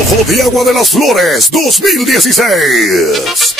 Ojo de Agua de las Flores 2016.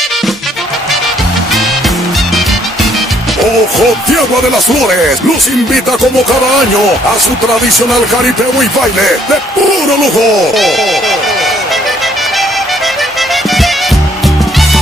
Ojo de Agua de las Flores los invita como cada año a su tradicional jaripeo y baile de puro lujo.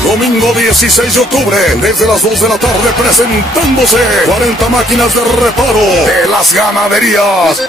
Domingo 16 de octubre, desde las 2 de la tarde, presentándose 40 máquinas de reparo de las ganaderías.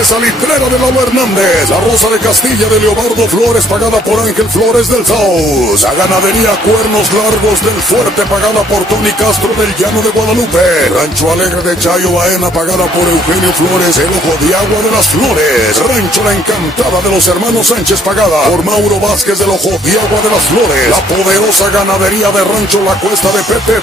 Esa litrera de Lalo Hernández, la Rosa de Castilla de Leobardo Flores, pagada por Ángel Flores del Saus. La ganadería Cuernos Largos del Fuerte, pagada por Tony Castro del Llano de Guadalupe. Rancho Alegre de Chayo Baena, pagada por Eugenio Flores, el Ojo de Agua de las Flores. Rancho La Encantada de los Hermanos Sánchez, pagada por Mauro Vázquez del Ojo de Agua de las Flores. La poderosa ganadería de Rancho La Cuesta de Pepe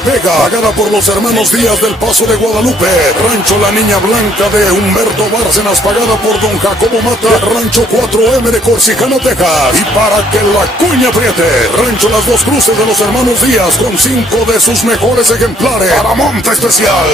Vega, pagada por los Hermanos Díaz del Paso de Guadalupe. Rancho La Niña Blanca de Humberto Bárcenas, pagada por don Jacobo Mata, Rancho 4M de Corsicana, Texas. Y para que la cuña apriete, Rancho Las Dos Cruces de los Hermanos Díaz con cinco de sus mejores ejemplares para monta especial.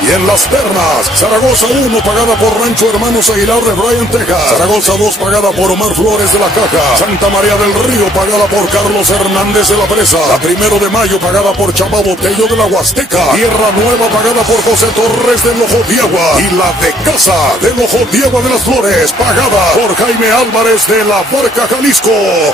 Y en las ternas, Zaragoza 1 pagada por Rancho Hermanos Aguilar de Bryan, Texas. Zaragoza 2 pagada por Omar Flores de la Caja. Santa María del Río pagada por Carlos Hernández de la Presa. La primero de mayo pagada por Chapa Botello de la Huasteca. Tierra Nueva pagada por José Torres de Agua. Y la de Casa del Ojo Agua de las Flores pagada por Jaime Álvarez de la Barca Jalisco.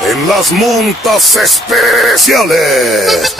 En las montas especiales.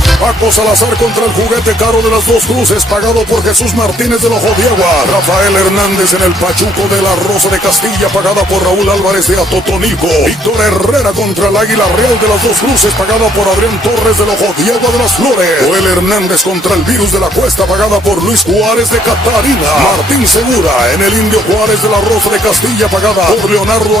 Paco Salazar contra el juguete caro de las dos cruces, pagado por Jesús Martínez del Ojo de Agua. Rafael Hernández en el Pachuco de la Rosa de Castilla, pagada por Raúl Álvarez de Atotonico. Víctor Herrera contra el Águila Real de las dos cruces, pagada por Adrián Torres del Ojo de Agua de las Flores. Joel Hernández contra el Virus de la Cuesta, pagada por Luis Juárez de Catarina. Martín Segura en el Indio Juárez de la Rosa de Castilla, pagada por Leonardo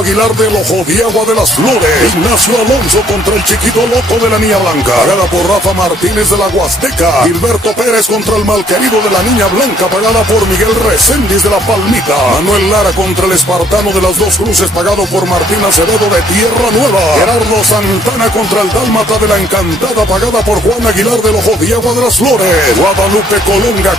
Aguilar del Ojo de Agua de las Flores. Ignacio Alonso contra el Chiquito Loco de la Niña Blanca, pagada por Rafa Martínez de la Huasteca. Gilberto Pérez contra el malquerido de la Niña Blanca, pagada por Miguel Reséndiz de la Palmita. Manuel Lara contra el espartano de las dos cruces, pagado por Martín Acevedo de Tierra Nueva. Gerardo Santana contra el Dálmata de la Encantada, pagada por Juan Aguilar del Ojo de Agua de las Flores. Guadalupe Colunga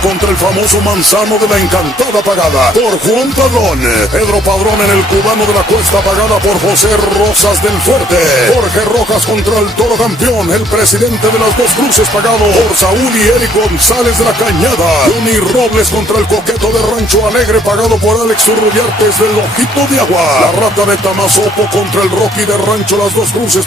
contra el famoso Manzano de la Encantada, pagada por Juan Padrón. Pedro Padrón en el Cubano de la Cuesta, pagada por José Rosas del Fuerte. Jorge Rojas contra el Toro Campeón, el presidente de las dos cruces pagado por Saúl y Eric González de la Cañada. Johnny Robles contra el coqueto de Rancho Alegre, pagado por Alex Urrubiartes del Ojito de Agua. La rata de Tamazopo contra el Rocky de Rancho Las Dos Cruces,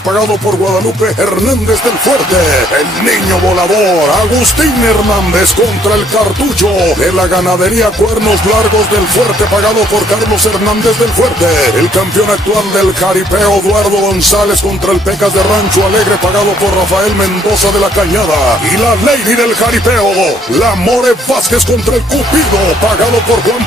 pagado por Guadalupe Hernández del Fuerte. El niño volador, Agustín Hernández contra el cartucho de la ganadería Cuernos Largos del Fuerte, pagado por Carlos Hernández del Fuerte. El campeón actual del Jaripeo, Eduardo González contra el Pecas de Rancho Alegre, pagado por Rafael Mendoza de la Cañada. Y la Lady del Jaripeo, la More Vázquez contra el Cupido, pagado por Juan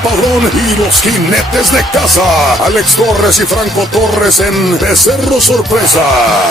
Padrón y los jinetes de casa. Alex Torres y Franco Torres en Becerro Sorpresa.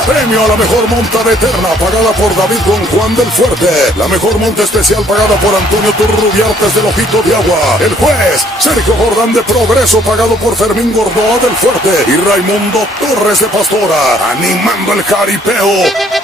Premio a la mejor monta de Eterna, pagada por David Don Juan del Fuerte. La mejor monta especial pagada por Antonio Turrubiartes del Ojito de Agua. El juez, Sergio Jordán de Progreso, pagado por Fermín Gordoa del Fuerte. Y Raimundo Torres de Pastora, animando el Jaripeo.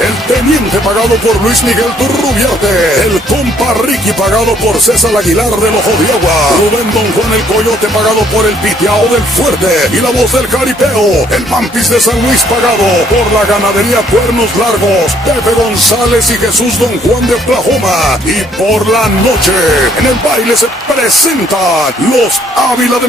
El teniente pagado por Luis Miguel Turrubiarte. El compa Ricky pagado por César Aguilar de Agua. Rubén Don Juan el Coyote pagado por el Pitiao del Fuerte. Y la voz del Caripeo. El Mampis de San Luis pagado por la ganadería Cuernos Largos. Pepe González y Jesús Don Juan de Oklahoma. Y por la noche en el baile se presentan los Ávila de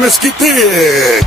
Mezquite.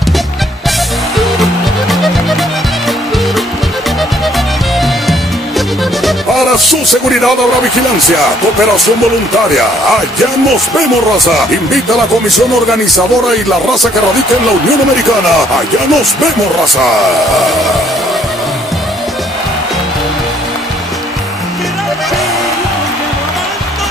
Para su seguridad habrá vigilancia, cooperación voluntaria. Allá nos vemos, raza. Invita a la comisión organizadora y la raza que radica en la Unión Americana. Allá nos vemos, raza.